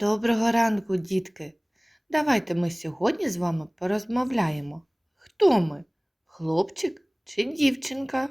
Доброго ранку, дітки! Давайте ми сьогодні з вами порозмовляємо. Хто ми? Хлопчик чи дівчинка?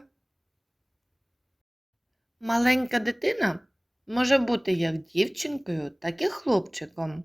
Маленька дитина може бути як дівчинкою, так і хлопчиком.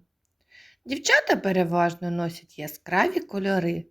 Дівчата переважно носять яскраві кольори,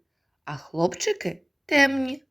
а хлопчики темні.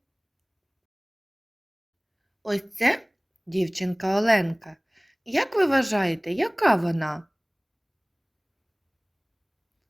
Ось це дівчинка Оленка. Як ви вважаєте, яка вона?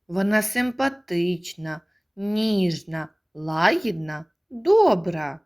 Вона симпатична, ніжна, лагідна, добра.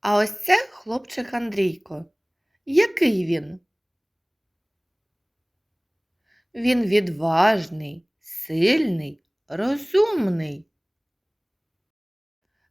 А ось це хлопчик Андрійко. Який він? Він відважний, сильний, розумний.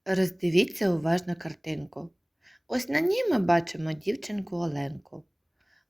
Роздивіться уважно картинку. Ось на ній ми бачимо дівчинку Оленку.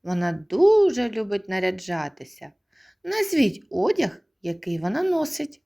Вона дуже любить наряджатися. Назвіть одяг, який вона носить.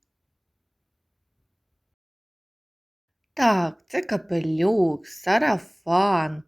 Так, це капелюх, сарафан,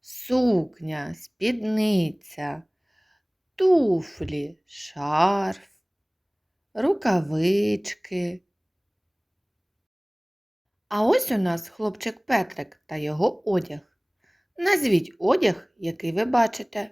сукня, спідниця, туфлі, шарф, рукавички. А ось у нас хлопчик Петрик та його одяг. Назвіть одяг, який ви бачите,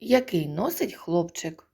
який носить хлопчик.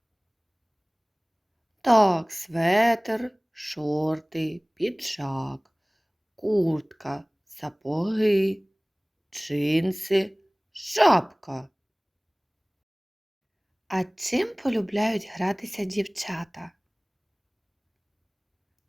Так, светр, шорти, піджак, куртка, сапоги, джинси, шапка. А чим полюбляють гратися дівчата?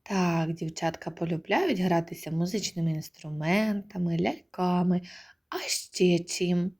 Так, дівчатка полюбляють гратися музичними інструментами, ляльками, а ще чим?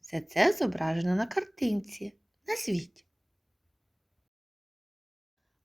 Все це зображено на картинці. Назвіть.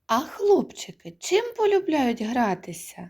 А хлопчики чим полюбляють гратися?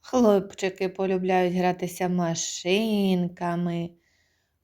Хлопчики полюбляють гратися машинками,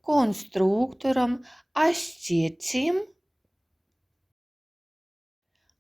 конструктором, а ще чим?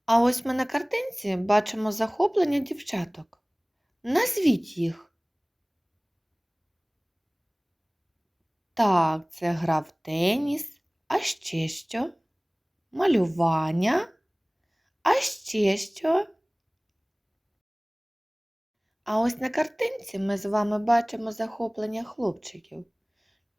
А ось ми на картинці бачимо захоплення дівчаток. Назвіть їх. Так, це гра в теніс, а ще що? Малювання, а ще що? А ось на картинці ми з вами бачимо захоплення хлопчиків.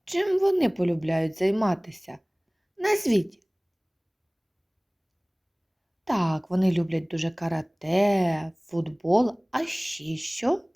Чим вони полюбляють займатися? Назвіть. Так, вони люблять дуже карате, футбол, а ще що?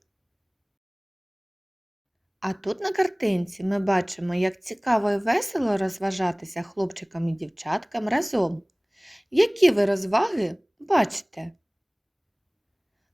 А тут на картинці ми бачимо, як цікаво і весело розважатися хлопчикам і дівчаткам разом. Які ви розваги бачите?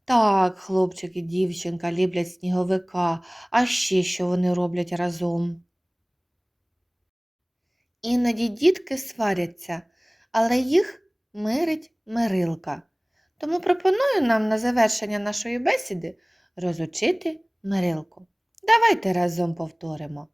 Так, хлопчик і дівчинка люблять сніговика, а ще що вони роблять разом. Іноді дітки сваряться, але їх мирить мирилка. Тому пропоную нам на завершення нашої бесіди розучити мирилку. Давайте разом повторимо.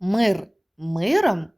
Мир миром,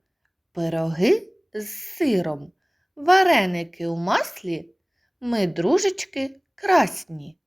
пироги з сиром, вареники у маслі, ми, дружечки, красні.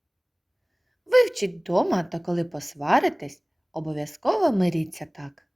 Вивчіть дома та коли посваритесь, обов'язково миріться так.